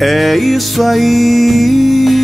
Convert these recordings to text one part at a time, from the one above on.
É isso aí.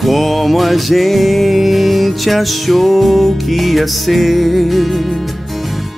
Como a gente achou que ia ser.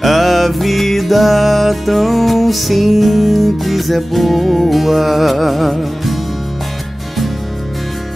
A vida tão simples é boa.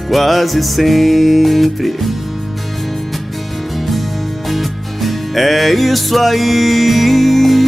Quase sempre. É isso aí.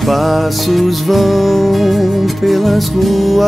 Os passos vão pelas ruas.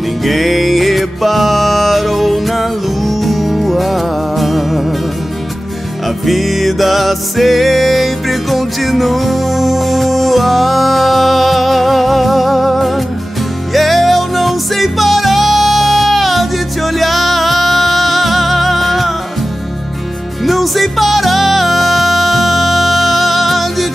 Ninguém reparou na lua. A vida sempre continua.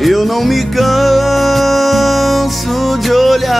Eu não me canso de olhar.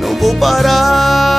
Não vou parar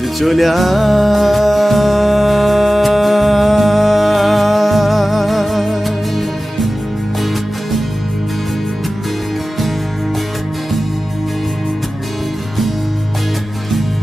de te olhar.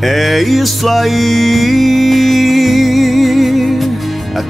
É isso aí.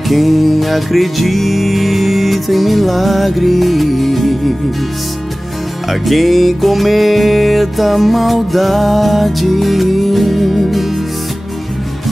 Quem acredita em milagres, a quem cometa maldades,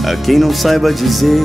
a quem não saiba dizer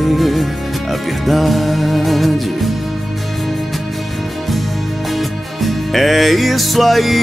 a verdade. É isso aí,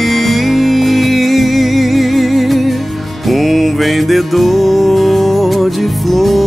um vendedor de flores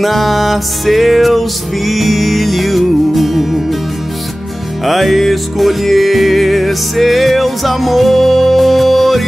ensinar seus filhos a escolher seus amores.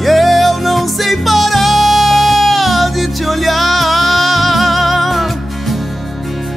E eu não sei parar de te olhar.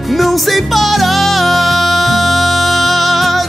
Não sei parar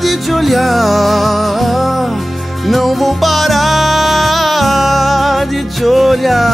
de te olhar. Não vou parar te olhar.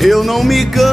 Eu não me canso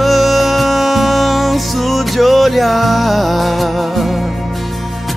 de olhar.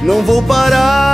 Não vou parar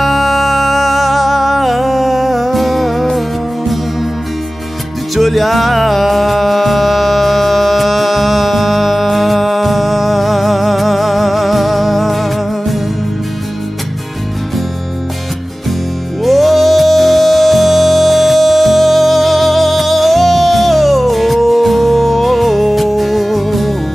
de te olhar.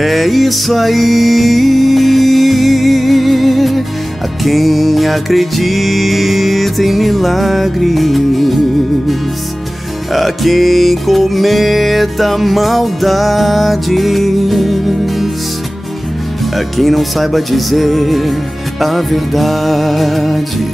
É isso aí. A quem acredita em milagres, a quem cometa maldades, a quem não saiba dizer a verdade.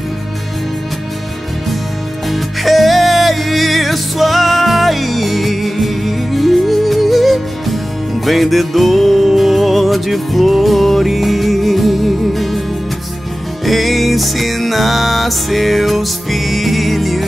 É isso aí vendedor de flores ensinar seus filhos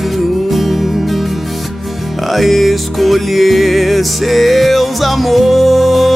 a escolher seus amores.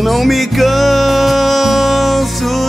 Eu não me canso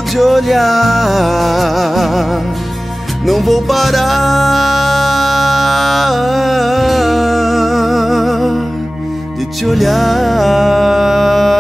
de olhar. Não vou parar de te olhar.